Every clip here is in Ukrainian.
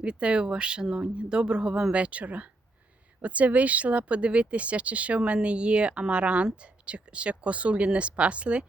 Вітаю вас, шановні. Доброго вам вечора. Оце вийшла подивитися, чи ще в мене є амарант, чи ще косулі не спасли.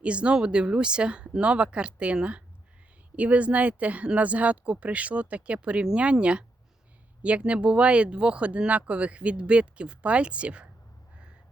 І знову дивлюся, нова картина. І ви знаєте, на згадку прийшло таке порівняння, як не буває двох одинакових відбитків пальців,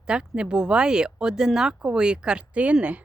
так не буває одинакової картини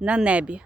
на небі.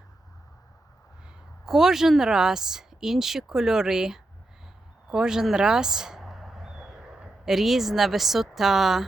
Кожен раз інші кольори, кожен раз різна висота.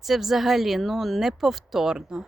Це взагалі ну, неповторно.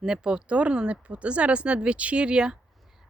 Неповторно, неповторно. Зараз надвечір'я.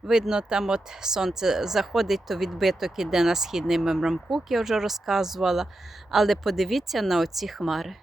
Видно, там от сонце заходить, то відбиток іде на східний мемрамкук, я вже розказувала. Але подивіться на оці хмари.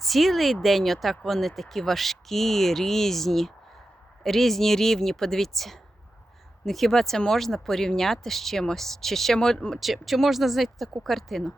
Цілий день отак вони такі важкі, різні, різні рівні. Подивіться. Ну хіба це можна порівняти з чимось? Чи, ще, чи, чи можна знайти таку картину?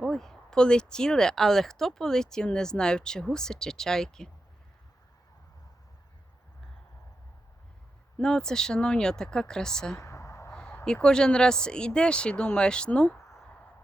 Ой, полетіли, але хто полетів, не знаю, чи гуси, чи чайки. Ну, це, шановні, така краса. І кожен раз йдеш і думаєш, ну,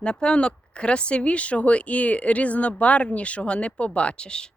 напевно, красивішого і різнобарвнішого не побачиш.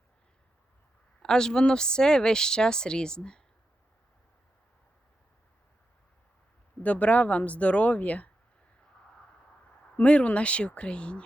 Аж воно все весь час різне. Добра вам, здоров'я, миру нашій Україні.